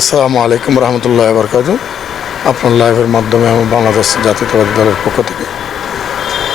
আসসালামু আলাইকুম রহমতুল্লাহ বরকাত আপনার লাইভের মাধ্যমে আমি বাংলাদেশ জাতীয়তাবাদী দলের পক্ষ থেকে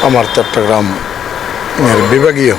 আমার চট্টগ্রাম এর বিভাগীয়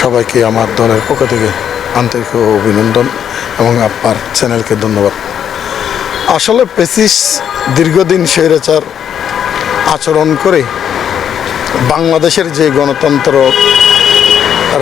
সবাইকে আমার দলের পক্ষ থেকে আন্তরিক অভিনন্দন এবং আপনার চ্যানেলকে ধন্যবাদ। আসলে পেসিস দীর্ঘদিন স্বৈরাচার আচরণ করে বাংলাদেশের যে গণতন্ত্র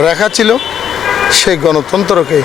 রেখা ছিল, সেই গণতন্ত্রকে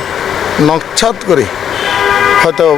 নকছাত করে হয়তো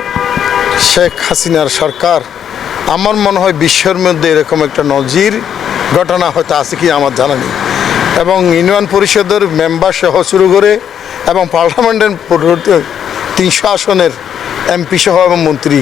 শেখ হাসিনার সরকার, আমার মনে হয় বিশ্বের মধ্যে এরকম একটা নজির ঘটনা হয়তো আছে কি আমার জানা নেই। এবং ইউনিয়ন পরিষদের মেম্বার সহ শুরু করে এবং পার্লামেন্টের তিনশো আসনের এমপি সহ এবং মন্ত্রী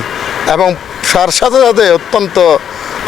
এবং তার সাথে সাথে অত্যন্ত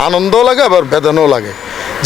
আনন্দও লাগে আবার বেদনাও লাগে।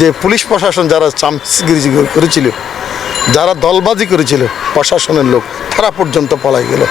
যে পুলিশ প্রশাসন যারা চামচগিরি করেছিল যারা দলবাজি করেছিল, প্রশাসনের লোক, তারা পর্যন্ত পলাই গেল।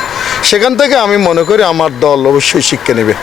সেখান থেকে আমি মনে করি আমার দল অবশ্যই শিক্ষা নেবে।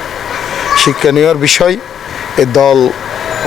শিক্ষা নেওয়ার বিষয় এই দল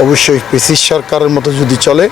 অবশ্যই পিসিস সরকারের মতো যদি চলে,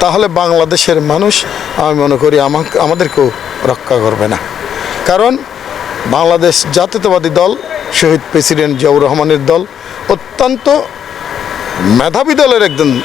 তাহলে বাংলাদেশের মানুষ, আমি মনে করি আমাকে, আমাদেরকেও রক্ষা করবে না। কারণ বাংলাদেশ জাতীয়তাবাদী দল, শহীদ প্রেসিডেন্ট জিয়াউর রহমানের দল, অত্যন্ত মেধাবী দলের একজন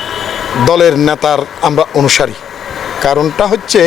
দলের নেতার আমরা অনুসারী। কারণটা হচ্ছে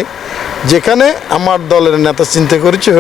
যেখানে আমার দলের নেতা চিন্তা করেছে,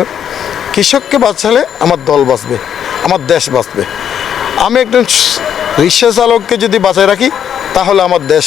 কৃষককে বাঁচালে আমার দল বাঁচবে, আমার দেশ বাঁচবে। আমি একজন রিক্সা চালককে যদি বাঁচায় রাখি, তাহলে আমার দেশ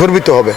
গর্বিত হবে।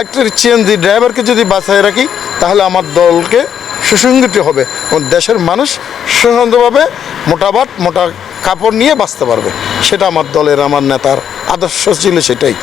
একটা সিএনজি ড্রাইভারকে যদি বাঁচায় রাখি, তাহলে আমার দলকে সুসংগঠিত হবে এবং দেশের মানুষ সুসংহতভাবে মোটা ভাত, মোটা কাপড় নিয়ে বাঁচতে পারবে। সেটা আমার দলের, আমার নেতার আদর্শ ছিল সেটাই।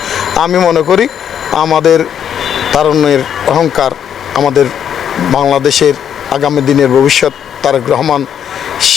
আমি মনে করি আমাদের তারুণ্যের অহংকার আমাদের বাংলাদেশের আগামী দিনের ভবিষ্যৎ, তারেক রহমান।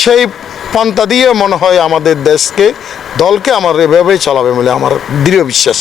সেই পন্থা দিয়ে মনে হয় আমাদের দেশকে, দলকে আমার এভাবেই চালাবে বলে আমার দৃঢ় বিশ্বাস।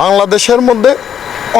বাংলাদেশের মধ্যে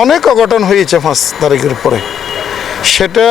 অনেক অঘটন হয়েছে পাঁচ তারিখের পরে। সেটা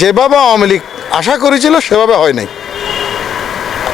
যেভাবে আওয়ামী লীগ আশা করেছিল, সেভাবে হয় নাই।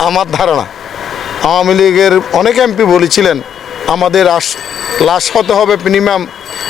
আমার ধারণা, আওয়ামী লীগের অনেক এমপি বলেছিলেন, আমাদের আস লাশ হতে হবে মিনিমাম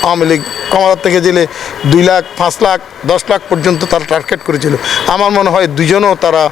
আওয়ামী লীগ কমার থেকে জেলে দুই লাখ, পাঁচ লাখ, দশ লাখ পর্যন্ত তারা টার্গেট করেছিল। আমার মনে হয় দুজনও তারা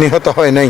নিহত হয় নাই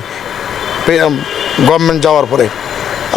গভর্নমেন্ট যাওয়ার পরে।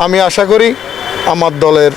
আমি আশা করি আমার দলের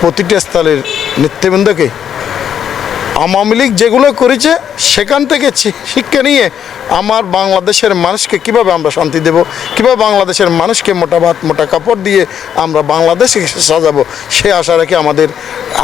প্রতিটা স্থলের নেতৃবৃন্দকে আওয়ামী লীগ যেগুলো করেছে, সেখান থেকে শিক্ষা নিয়ে আমার বাংলাদেশের মানুষকে কীভাবে আমরা শান্তি দেব, কীভাবে বাংলাদেশের মানুষকে মোটা ভাত, মোটা কাপড় দিয়ে আমরা বাংলাদেশে সাজাবো, সে আশা রেখে আমাদের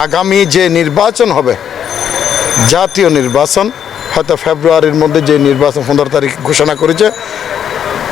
আগামী যে নির্বাচন হবে, জাতীয় নির্বাচন, হয়তো ফেব্রুয়ারির মধ্যে যে নির্বাচন পনেরো তারিখ ঘোষণা করেছে,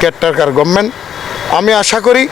কেট্টারকার গভর্নমেন্ট, আমি আশা করি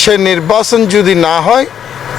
সে নির্বাচন যদি না হয়,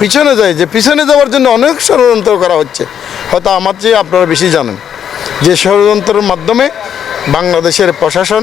পিছনে যায় যে, পিছনে যাওয়ার জন্য অনেক ষড়যন্ত্র করা হচ্ছে। হয়তো আমার চেয়ে আপনারা বেশি জানেন যে ষড়যন্ত্রের মাধ্যমে বাংলাদেশের প্রশাসন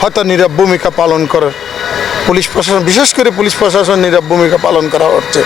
হয়তো নীরব ভূমিকা পালন করে। পুলিশ প্রশাসন, বিশেষ করে পুলিশ প্রশাসন নীরব ভূমিকা পালন করা হচ্ছে।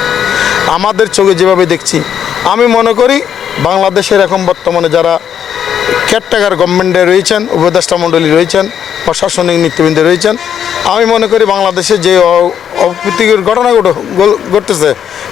আমাদের চোখে যেভাবে দেখছি, আমি মনে করি বাংলাদেশের এখন বর্তমানে যারা কেয়ারটেকার গভর্নমেন্টে রয়েছেন উপদেষ্টা মণ্ডলী রয়েছেন প্রশাসনিক নেতৃবৃন্দে রয়েছেন। আমি মনে করি বাংলাদেশে যে অপ্রীতিকর ঘটনা ঘটতেছে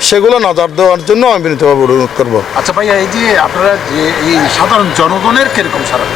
সেগুলো নজর দেওয়ার জন্য আমি বিনীতভাবে অনুরোধ করব। আচ্ছা ভাইয়া এই যে আপনারা যে এই সাধারণ জনগণের কীরকম সারা?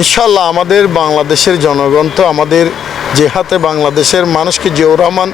ইনশাল্লাহ আমাদের বাংলাদেশের জনগণ তো আমাদের যে হাতে বাংলাদেশের মানুষকে জিয়াউর রহমান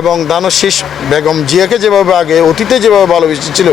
এবং দানশীষ বেগম জিয়াকে যেভাবে আগে অতীতে যেভাবে ভালোবেসেছিল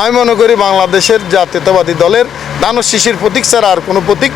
আমি মনে করি বাংলাদেশের জাতীয়তাবাদী দলের দানশীষের প্রতীক ছাড়া আর কোনো প্রতীক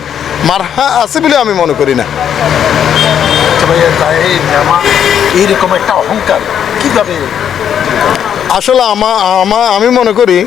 মারহা আছে বলে আমি মনে করি না। আচ্ছা এইরকম একটা অহংকার কীভাবে? আসলে আমা আমা আমি মনে করি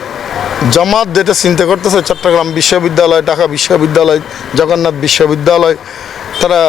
জামাত যেটা চিন্তা করতেছে চট্টগ্রাম বিশ্ববিদ্যালয় ঢাকা বিশ্ববিদ্যালয় জগন্নাথ বিশ্ববিদ্যালয় তারা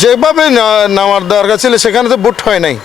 যেভাবে নেওয়ার দরকার ছিল সেখানে তো ভোট হয় নাই।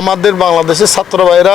আমাদের বাংলাদেশের ছাত্র ভাইরা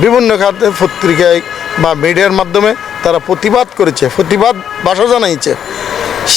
বিভিন্ন খাতে পত্রিকায় বা মিডিয়ার মাধ্যমে তারা প্রতিবাদ করেছে, প্রতিবাদ ভাষা জানাইছে।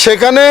সেখানে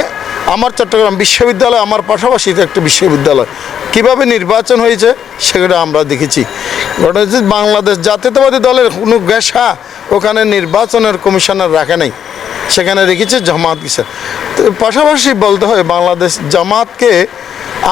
আমার চট্টগ্রাম বিশ্ববিদ্যালয় আমার পাশাপাশি একটা বিশ্ববিদ্যালয়। কীভাবে নির্বাচন হয়েছে সেগুলো আমরা দেখেছি। ঘটনা হচ্ছে বাংলাদেশ জাতীয়তাবাদী দলের কোনো গ্যাসা ওখানে নির্বাচনের কমিশনার রাখে নাই। সেখানে রেখেছে জামাত কিসের তো পাশাপাশি বলতে হয় বাংলাদেশ জামাতকে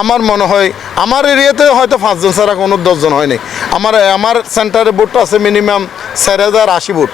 আমার মনে হয়, আমার এরিয়াতে হয়তো পাঁচজন ছাড়া কোনো দশজন হয়নি আমার আমার সেন্টারে ভোট আছে মিনিমাম চার হাজার আশি ভোট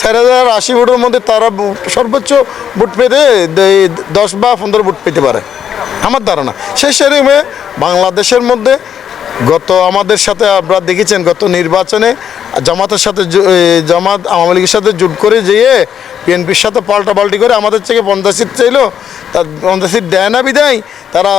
চার হাজার আশি ভোটের মধ্যে তারা সর্বোচ্চ ভোট পেতে দশ বা পনেরো ভোট পেতে পারে। আমার ধারণা। সেই সেরকমে বাংলাদেশের মধ্যে গত আমাদের সাথে আপনারা দেখেছেন, গত নির্বাচনে জামাতের সাথে জামাত আওয়ামী লীগের সাথে জুট করে যেয়ে বিএনপির সাথে পাল্টাপাল্টি করে আমাদের থেকে পঞ্চাশ সিট চাইলো। তার পঞ্চাশ সিট দেয় না বিদায় তারা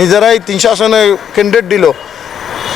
নিজেরাই তিনশো আসনে ক্যান্ডিডেট দিল।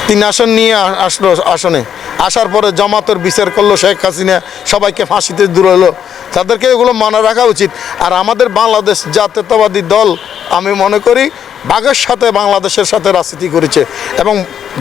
তিন আসন নিয়ে আসলো আসনে। আসার পরে জামাতের বিচার করল শেখ হাসিনা, সবাইকে ফাঁসিতে দূর হলো তাদেরকে এগুলো মানা রাখা উচিত। আর আমাদের বাংলাদেশ জাতীয়তাবাদী দল, আমি মনে করি, বাঘের সাথে বাংলাদেশের সাথে রাজনীতি করেছে। এবং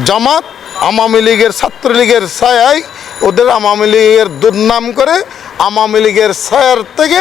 জামাত আওয়ামী লীগের ছাত্রলীগের ছায়ায় ওদের আওয়ামী লীগের দুর্নাম করে আওয়ামী লীগের ছায়ার থেকে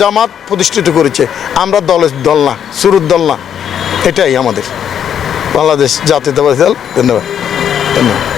জামাত প্রতিষ্ঠিত করেছে। আমরা দলের দল না, শুরুর দল না। এটাই আমাদের। বাংলাদেশ জাতীয়তাবাদী দল, ধন্যবাদ। ধন্যবাদ